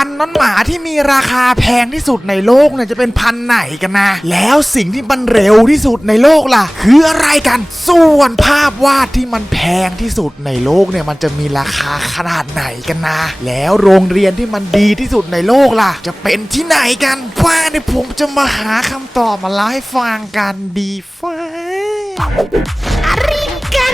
พันธุ์น้องหมาที่มีราคาแพงที่สุดในโลกเนี่ยจะเป็นพันไหนกันนะ แล้วสิ่งที่มันเร็วที่สุดในโลกล่ะ คืออะไรกัน ส่วนภาพวาดที่มันแพงที่สุดในโลกเนี่ยมันจะมีราคาขนาดไหนกันนะ แล้วโรงเรียนที่มันดีที่สุดในโลกล่ะ จะเป็นที่ไหนกันว่าในผมจะมาหาคำตอบมาเล่าให้ฟังกันดีฟ้า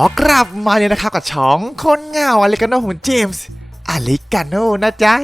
ขอกลับมาเลยนะครับกับช่องคนเงาอเลกาโนของเจมส์อเลกาโนนะจ๊ะ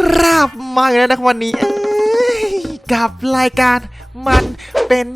กลับมาแล้วนะวันนี้กับรายการมันเป็น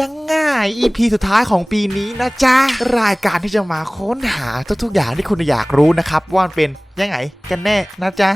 ยังไง EP สุดท้ายของปีนี้นะจ๊ะ รายการที่จะมาค้นหาทุกๆอย่างที่คุณอยากรู้นะครับ ว่ามันเป็นยังไงกันแน่นะจ๊ะ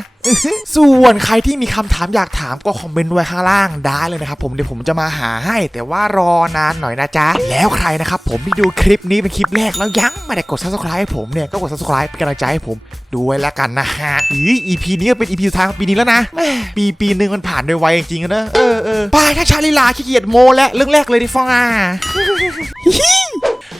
ส่วนใครที่มีคำถามอยากถามก็คอมเมนต์ไว้ข้างล่างได้เลยนะครับผมเดี๋ยวผมจะมาหาให้ แต่ว่ารอนานหน่อยนะจ๊ะ แล้วใครนะครับผมที่ดูคลิปนี้เป็นคลิปแรกแล้วยังไม่ได้กด subscribe ให้ผมเนี่ยก็กด subscribe เป็นกำลังใจให้ผมดูไว้แล้วกันนะฮะอี EP นี้ก็เป็น EP สุดท้ายของปีนี้แล้วนะแม่ปีปีหนึ่งมันผ่านโดยไวจริงๆนะเออเออไปถ้าชาลิลาขี้เกียจโมและเรื่องแรกเลยดิฟองอะ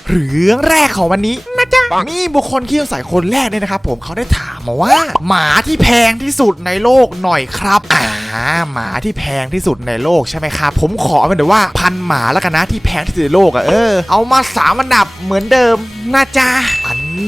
เรื่องแรกของวันนี้นะจ๊ะมีบุคคลที่สงสัยคนแรกเนี่ยนะครับผมเขาได้ถามมาว่า หมาที่แพงที่สุดในโลกหน่อยครับอ่าหมาที่แพงที่สุดในโลกใช่ไหมครับผมขอเป็นเดี๋ยวว่าพันหมาแล้วกันนะที่แพงที่สุดในโลกอะเออเอามาสามอันดับเหมือนเดิมนะจ๊ะอัน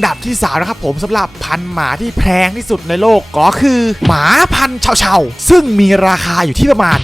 ดับที่สามนะครับผมสำหรับพันหมาที่แพงที่สุดในโลกก็คือ หมาพันเชาๆ ซึ่งมีราคาอยู่ที่ประมาณ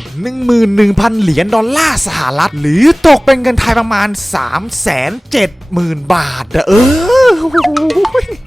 11,000 เหรียญดอลลาร์สหรัฐ หรือตกเป็นเงินไทยประมาณ 370,000 บาทเออ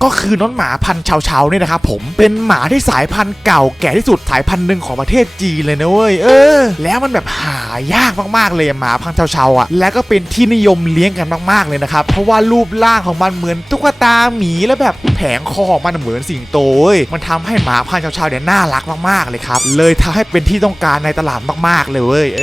ก็คือน้องหมาพันเชาๆเนี่ยนะครับผมเป็นหมาที่สายพันธุ์เก่าแก่ที่สุดสายพันธุ์หนึ่งของประเทศจีนเลยนะเว้ยเออ แล้วมันแบบหายากมากๆเลยหมาพันเชาๆอะแล้วก็เป็นที่นิยมเลี้ยงกันมากๆเลยนะครับเพราะว่ารูปร่างของมันเหมือนตุ๊กตาหมีแล้วแบบแผงคอของมันเหมือนสิงโตเว้ยมันทำให้หมาพันธุ์ชาๆเนี่ยน่ารักมากๆเลยครับ เลยทำให้เป็นที่ต้องการในตลาดมากๆเลยเว้ยเอ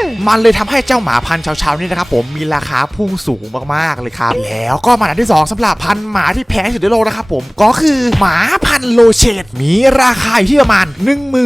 อมันเลยทำให้เจ้าหมาพันธุ์ชาๆนี่นะครับผมมีราคาพุ่งสูงมากๆเลยครับ แล้วก็มาอันที่ 2สำหรับพันหมาที่แพงที่สุดในโลกนะครับผมก็คือหมาพันโลเชตมีราคาอยู่ที่ประมาณ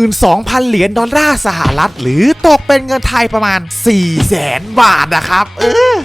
12,000 เหรียญดอลลาร์สหรัฐ หรือตกเป็นเงินไทยประมาณ4แสนบาทนะครับ เออ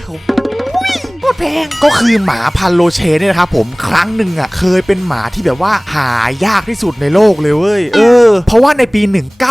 โคตรแพง ก็คือหมาพันธุ์โลเชนเนี่ยนะครับผมครั้งหนึ่งอะเคยเป็นหมาที่แบบว่าหายากที่สุดในโลกเลยเว้ยเออ เพราะว่าในปี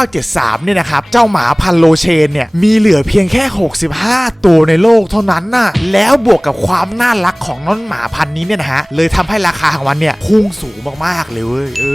1973 เนี่ยนะครับเจ้าหมาพันธุ์โลเชนเนี่ยมีเหลือเพียงแค่ 65 ตัวในโลกเท่านั้นน่ะแล้วบวกกับความน่ารักของน้องหมาพันธุ์นี้เนี่ยนะฮะเลยทำให้ราคาของมันเนี่ยพุ่งสูงมากๆเลยเว้ยเอ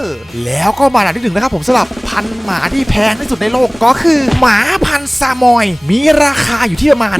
อ แล้วก็มาอันดับที่หนึ่งนะครับผมสำหรับพันธุ์หมาที่แพงที่สุดในโลกก็คือ หมาพันธุ์ซามอย มีราคาอยู่ที่ประมาณ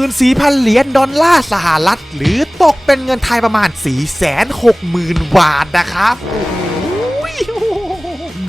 14,000 เหรียญดอลลาร์าสหรัฐหรือตกเป็นเงินไทยประมาณ 460,000 บาทนะครับ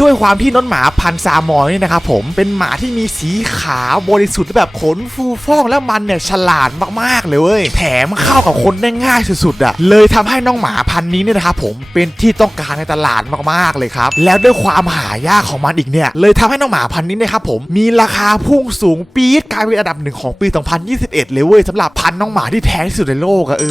ด้วยความที่น้องหมาพันซามอยนี่นะครับผมเป็นหมาที่มีสีขาวบริสุทธิ์แบบขนฟูฟ่องแล้วมันเนี่ยฉลาดมากๆเลยเว้ยแถมเข้ากับคนได้ง่ายสุดๆอะเลยทำให้น้องหมาพันนี้เนี่ยนะครับผมเป็นที่ต้องการในตลาดมากๆเลยครับแล้วด้วยความหายากของมันอีกเนี่ยเลยทำให้น้องหมาพันนี้นะครับผมมีราคาพุ่งสูงปี๊ดกลายเป็นอันดับหนึ่งของปี 2021 เลยเว้ยสำหรับพันน้องหมาที่แพงที่สุดในโลกอะเอ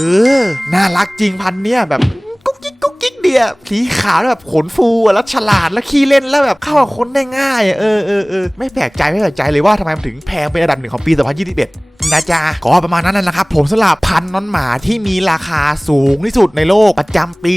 อน่ารักจริงพันเนี่ยแบบียสีขาวแล้วแบบขนฟูอะแล้วฉลาดแล้วขี้เล่นแล้วแบบเข้ากับคนได้ง่ายอะเออเออเออไม่แปลกใจไม่แปลกใจเลยว่าทำไมมันถึงแพงเป็นอันดับหนึ่งของปี 2021นะจ๊ะก็ประมาณนั้นนะครับ ผมสำหรับพันน้องหมาที่มีราคาสูงที่สุดในโลกประจำปี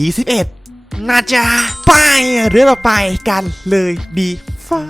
2021 นะจ๊ะ ไปเรื่องต่อไปกันเลยดีฟ้า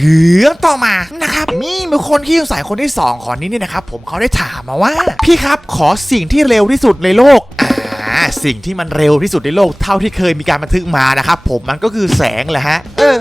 เรื่องต่อมานะครับมีบุคคนที่สงสัยคนที่ 2 ขอนี้เนี่ยนะครับ ผมเขาได้ถามมาว่า พี่ครับขอสิ่งที่เร็วที่สุดในโลกอ่าสิ่งที่มันเร็วที่สุดในโลกเท่าที่เคยมีการบันทึกมานะครับผมมันก็คือแสงแหละฮะเออ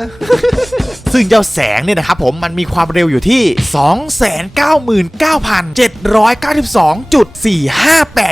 ซึ่งเจ้าแสงเนี่ยนะครับผมมันมีความเร็วอยู่ที่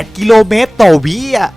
299,792.458 กิโลเมตรต่อวิอะ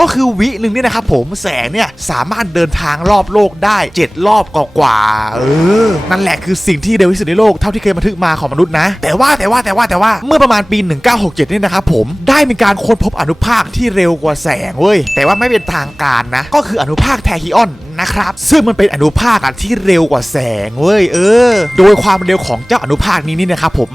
ก็คือวิหนึ่งเนี่ยนะครับผมแสงเนี่ยสามารถเดินทางรอบโลกได้ 7 รอบกว่าเออ นั่นแหละคือสิ่งที่เร็วที่สุดในโลกเท่าที่เคยบันทึกมาของมนุษย์นะ แต่ว่าแต่ว่าแต่ว่าแต่ว่าเมื่อประมาณปี 1967 เนี่ยนะครับผมได้มีการค้นพบอนุภาคที่เร็วกว่าแสงเว้ยแต่ว่าไม่เป็นทางการนะ ก็คืออนุภาคแทคิออน นะครับ ซึ่งมันเป็นอนุภาคอะที่เร็วกว่าแสงเว้ยเออ โดยความเร็วของเจ้าอนุภาคนี้นี่นะครับผม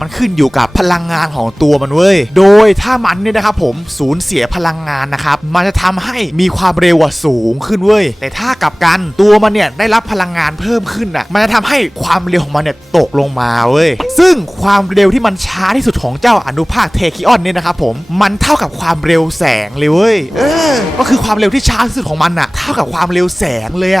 มันขึ้นอยู่กับพลังงานของตัวมันเว้ยโดยถ้ามันเนี่ยนะครับผมสูญเสียพลังงานนะครับมันจะทำให้มีความเร็วสูงขึ้นเว้ยแต่ถ้ากลับกันตัวมันเนี่ยได้รับพลังงานเพิ่มขึ้นอะมันจะทำให้ความเร็วของมันเนี่ยตกลงมาเว้ยซึ่งความเร็วที่มันช้าที่สุดของเจ้าอนุภาคเทคิออนเนี่ยนะครับผมมันเท่ากับความเร็วแสงเลยเว้ยเออก็คือความเร็วที่ช้าที่สุดของมันอะเท่ากับความเร็วแสงเลยอ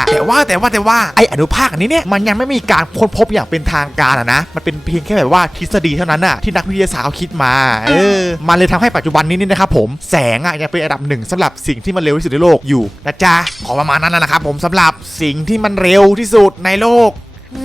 ะแต่ว่าแต่ว่าแต่ว่าไออนุภาคอันนี้เนี่ยมันยังไม่มีการค้นพบอย่างเป็นทางการอะนะมันเป็นเพียงแค่แบบว่าทฤษฎีเท่านั้นอะที่นักวิทยาศาสตร์เขาคิดมาเออมันเลยทำให้ปัจจุบันนี้นี่นะครับผมแสงอะยังเป็นอันดับหนึ่งสำหรับสิ่งที่มันเร็วที่สุดในโลกอยู่นะจ๊ะขอประมาณนั้นนะครับผมสำหรับสิ่งที่มันเร็วที่สุดในโลก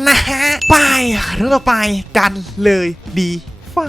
นะฮะไปเรื่องต่อไปกันเลยดีฟ้า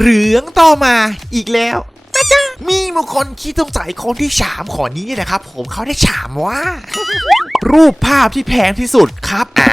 เรื่องต่อมาอีกแล้ว นะจ๊ะ มีบุคคลคิดสงสัยคนที่ฉามขอนี้นะครับ ผมเขาได้ฉามว่า รูปภาพที่แพงที่สุดครับ อ่า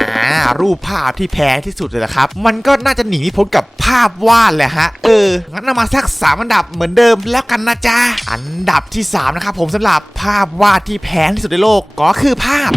รูปภาพที่แพงที่สุดเลยนะครับ มันก็น่าจะหนีไม่พ้นกับภาพวาดแหละฮะ เออ งั้นเอามาสักสามอันดับเหมือนเดิมแล้วกันนะจ๊ะ อันดับที่ 3 นะครับผมสำหรับภาพวาดที่แพงที่สุดในโลก ก็คือภาพ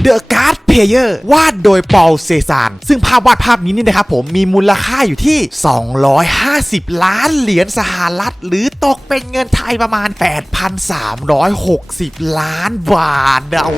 Player วาดโดยปอลเซซานซึ่งภาพวาดภาพนี้นี่นะครับผมมีมูลค่าอยู่ที่ 250 ล้านเหรียญสหรัฐ หรือตกเป็นเงินไทยประมาณ 8,360 ล้านบาทเดา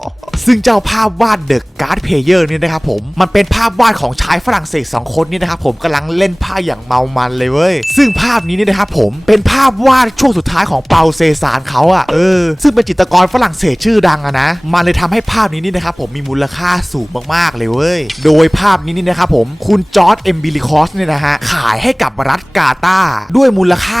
ซึ่งเจ้าภาพวาดเดอะการ์ดเพเยอร์นี่นะครับผมมันเป็นภาพวาดของชายฝรั่งเศส2คนนี่นะครับผมกำลังเล่นผ้าอย่างเมามันเลยเว้ยซึ่งภาพนี้นี่นะครับผมเป็นภาพวาดช่วงสุดท้ายของเปาเซซานเขาอะเออซึ่งเป็นจิตรกรฝรั่งเศสชื่อดังอะนะมันเลยทำให้ภาพนี้นี่นะครับผมมีมูลค่าสูงมากๆเลยเว้ยโดยภาพนี้นี่นะครับผมคุณจอร์ดเอ็มบิลิคอสเนี่ยนะฮะขายให้กับรัฐกาตาด้วยมูลค่า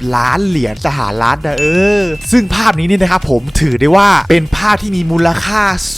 250 ล้านเหรียญสหรัฐนะเออซึ่งภาพนี้นี่นะครับผมถือได้ว่าเป็นภาพที่มีมูลค่า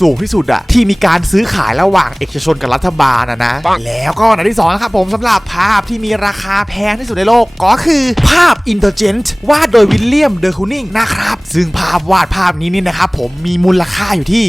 สูงที่สุดอะที่มีการซื้อขายระหว่างเอกชนกับรัฐบาลนะนะ แล้วก็อันดับที่สองนะครับผมสำหรับภาพที่มีราคาแพงที่สุดในโลก ก็คือภาพ Intelligent วาดโดยวิลเลียมเดอร์คูนิงนะครับ ซึ่งภาพวาดภาพนี้นี่นะครับผมมีมูลค่าอยู่ที่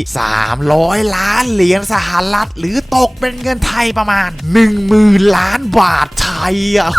300 ล้านเหรียญสหรัฐ หรือตกเป็นเงินไทยประมาณ 10,000 ล้านบาทไทยอะ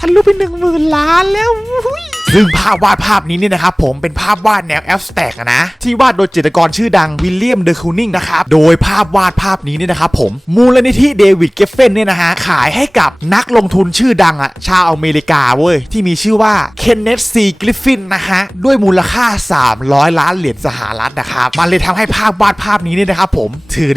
ทะลุไป10,000 ล้านแล้วอุ้ย ซึ่งภาพวาดภาพนี้เนี่ยนะครับผมเป็นภาพวาดแนวแอฟสแต็กนะที่วาดโดยจิตรกรชื่อดังวิลเลียมเดอร์คูนิงนะครับโดยภาพวาดภาพนี้เนี่ยนะครับผมมูลนิธิเดวิดเกฟเฟนเนี่ยนะฮะขายให้กับนักลงทุนชื่อดังอะชาวอเมริกาเว้ยที่มีชื่อว่าเคนเน t ซีกริฟฟินนะฮะด้วยมูลค่า 300 ล้านเหรียญสหรัฐนะครับมันเลยทำให้ภาพวาดภาพนี้เนี่ยนะครับผมถือไ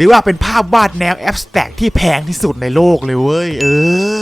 ด้ว่าเป็นภาพวาดแนวแอฟสแต็กที่แพงที่สุดในโลกเลยเว้ยเอ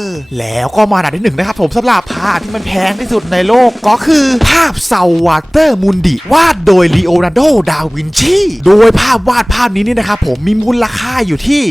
อ แล้วก็มาอันดับที่หนึ่งนะครับผมสำหรับภาพที่มันแพงที่สุดในโลกก็คืคือภาพเซาวาเตอร์มุนดิวาดโดยลีโอนาร์โด ดาวินชี โดยภาพวาดภาพนี้นี่นะครับผมมีมูลค่าอยู่ที่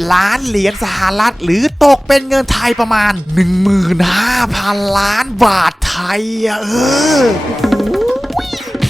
450 ล้านเหรียญสหรัฐ หรือตกเป็นเงินไทยประมาณ 15,000 ล้านบาทไทยอะเออ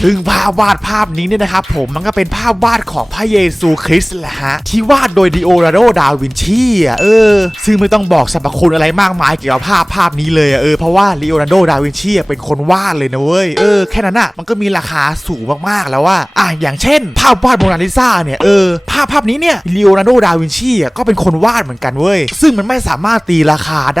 ซึ่งภาพวาดภาพนี้เนี่ยนะครับผมมันก็เป็นภาพวาดของพระเยซูคริสต์แหละฮะที่วาดโดยดิโอนาโดดาวินชีอะเออ ซึ่งไม่ต้องบอกสรรพคุณอะไรมากมายเกี่ยวกับภาพภาพนี้เลยอะเออเพราะว่าลีโอนาโดดาวินชีอะเป็นคนวาดเลยนะเว้ยเออแค่นั้นอะมันก็มีราคาสูงมากๆแล้วว่าอะอย่างเช่น ภาพวาดโมนาลิซาเนี่ยเออภาพภาพนี้เนี่ยลีโอนาโดดาวินชีอะก็เป็นคนวาดเหมือนกันเว้ยซึ่งมันไม่สามารถตีราคาไ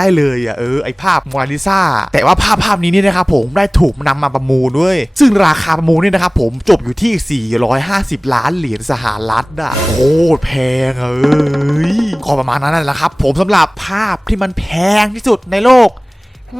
ด้เลยอะเออไอภาพโมนาลิซาแต่ว่าภาพภาพนี้เนี่ยนะครับผมได้ถูกนำมาประมูลด้วยซึ่งราคาประมูลเนี่ยนะครับผมจบอยู่ที่ 450 ล้านเหรียญสหรัฐอะโคตรแพงเอ้ยก็ประมาณนั้นแหละครับ ผมสำหรับภาพที่มันแพงที่สุดในโลก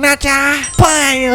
นะจ๊ะไป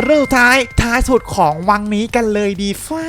เรื่องท้ายท้ายสุดของวังนี้กันเลยดีฟ้า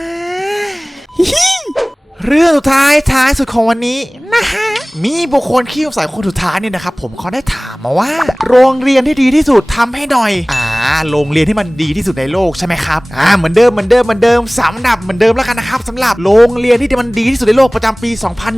เรื่องสุดท้ายท้ายสุดของวันนี้นะฮะมีบุคคลขี้สงสัยคนสุดท้ายเนี่ยนะครับผมเขาได้ถามมาว่า โรงเรียนที่ดีที่สุดทำให้หน่อยอ่า โรงเรียนที่มันดีที่สุดในโลกใช่ไหมครับอ่าเหมือนเดิมเหมือนเดิมเหมือนเดิมสามอันดับเหมือนเดิมแล้วกันนะครับสำหรับโรงเรียนที่มันดีที่สุดในโลกประจำปี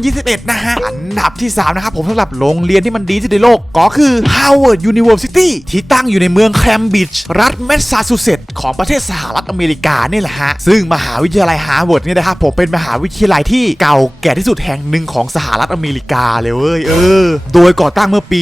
2021 นะฮะอันดับที่ 3 นะครับผมสำหรับโรงเรียนที่มันดีที่สุดในโลกก็คือ Howard University ที่ตั้งอยู่ในเมืองแคมบริดจ์รัฐแมสซาชูเซตส์ของประเทศสหรัฐอเมริกานี่แหละฮะซึ่งมหาวิทยาลัยฮาร์วาร์ดเนี่ยนะครับผมเป็นมหาวิทยาลัยที่เก่าแก่ที่สุดแห่งหนึ่งของสหรัฐอเมริกาเลยเว้ยเออ โดยก่อตั้งเมื่อปี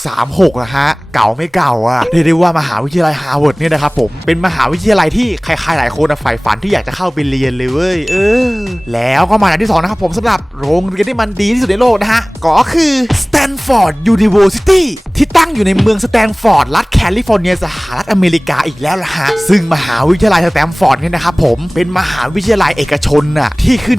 1636นะฮะเก่าไม่เก่าอะเรียกได้ว่ามหาวิทยาลัยฮาร์วาร์ดเนี่ยนะครับผมเป็นมหาวิทยาลัยที่ใครๆหลายคนอะใฝ่ฝันที่อยากจะเข้าไปเรียนเลยเว้ยเออ แล้วก็มาอันที่สองนะครับผมสำหรับโรงเรียนที่มันดีที่สุดในโลกนะฮะก็คือ Stanford University ที่ตั้งอยู่ในเมืองสแตนฟอร์ดรัฐแคลิฟอร์เนียสหรัฐอเมริกาอีกแล้วล่ะฮะซึ่งมหาวิทยาลัยสแตนฟอร์ดเนี่ยนะครับผมเป็นมหาวิทยาลัยเอกชนน่ะที่ขึ้น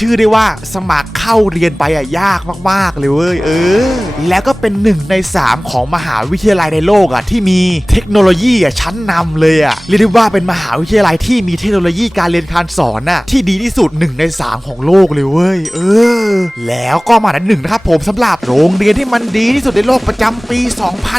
ชื่อได้ว่าสมัครเข้าเรียนไปอะยากมากๆเลยเว้ยเออ แล้วก็เป็นหนึ่งใน 3 ของมหาวิทยาลัยในโลกอะที่มีเทคโนโลยีอะชั้นนำเลยอะเรียกได้ว่าเป็นมหาวิทยาลัยที่มีเทคโนโลยีการเรียนการสอนน่ะที่ดีที่สุด 1 ใน 3 ของโลกเลยเว้ยเออ แล้วก็มาอันหนึ่งนะครับผมสำหรับโรงเรียนที่มันดีที่สุดในโลกประจำปี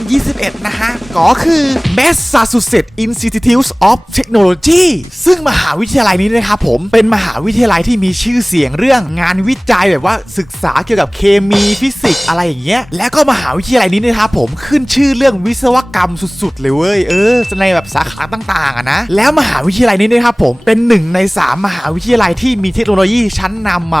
2021 นะฮะ ก็คือ Massachusetts Institute of Technology ซึ่งมหาวิทยาลัยนี้นะครับผมเป็นมหาวิทยาลัยที่มีชื่อเสียงเรื่องงานวิจัยแบบว่าศึกษาเกี่ยวกับเคมีฟิสิกส์อะไรอย่างเงี้ยแล้วก็มหาวิทยาลัยนี้นะครับผมขึ้นชื่อเรื่องวิศวกรรมสุดๆเลยเว้ยเออในแบบสาขาต่างๆอะนะ แล้วมหาวิทยาลัยนี้นะครับผมเป็นหนึ่งในสามมหาวิทยาลัยที่มีเทคโนโลยีชั้นนำมา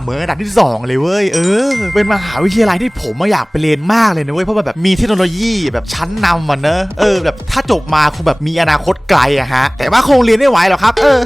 เหมือนอันดับที่สองเลยเว้ยเออเป็นมหาวิทยาลัยที่ผมอะอยากไปเรียนมากเลยนะเว้ยเพราะว่าแบบมีเทคโนโลยีแบบชั้นนำอะเนอะเออแบบถ้าจบมาคงแบบมีอนาคตไกลอะฮะแต่ว่าคงเรียนไม่ไหวหรอกครับเออ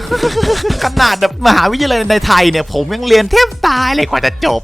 ขนาดแบบมหาวิทยาลัยในไทยเนี่ยผมยังเรียนแทบตายเลยกว่าจะจบ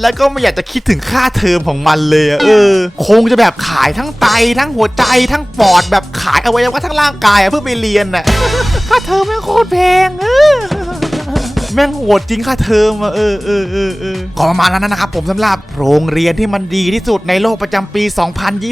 แล้วก็ไม่อยากจะคิดถึงค่าเทอมของมันเลยเออ คงจะแบบขายทั้งไตทั้งหัวใจทั้งปอดแบบขายเอาไว้ว่าทั้งร่างกายอะเพื่อไปเรียนน่ะค่าเทอมแม่งโคตรแพงเออแม่งโหดจริงค่าเทอมอะเออเออเออเออก็ประมาณนั้นนะครับผมสำหรับโรงเรียนที่มันดีที่สุดในโลกประจำปี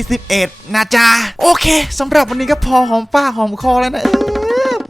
2021 นะจ๊ะ โอเคสำหรับวันนี้ก็พอหอมป้ากหอมคอแล้วนะเออ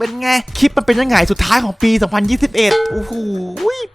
เป็นไง คลิปมันเป็นยังไงสุดท้ายของปี 2021 โอ้โห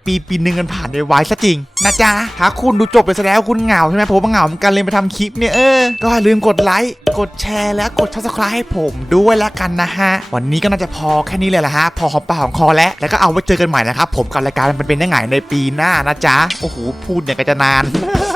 ปีปีหนึ่งกันผ่านไปไวซะจริง นะจ๊ะถ้าคุณดูจบไปซะแล้วคุณเหงาใช่ไหมผมก็เหงาเหมือนกันเลยมาทำคลิปเนี่ยเออ ก็อย่าลืมกดไลค์ กดแชร์และกด subscribe ให้ผมด้วยแล้วกันนะฮะ วันนี้ก็น่าจะพอแค่นี้เลยละฮะ พอหอมปากหอมคอแล้วแล้วก็เอาไว้เจอกันใหม่นะครับผมกับรายการมันเป็นยังไงในปีหน้านะจ๊ะ โอ้โหพูดอย่างกันจะนาน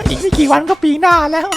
อีกไม่กี่วันก็ปีหน้าแล้ว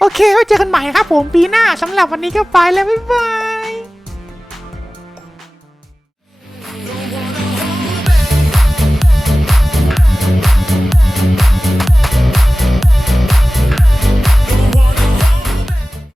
โอเคไว้เจอกันใหม่ครับผมปีหน้าสำหรับวันนี้ก็ไปแล้วบ๊ายบาย